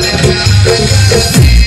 Thank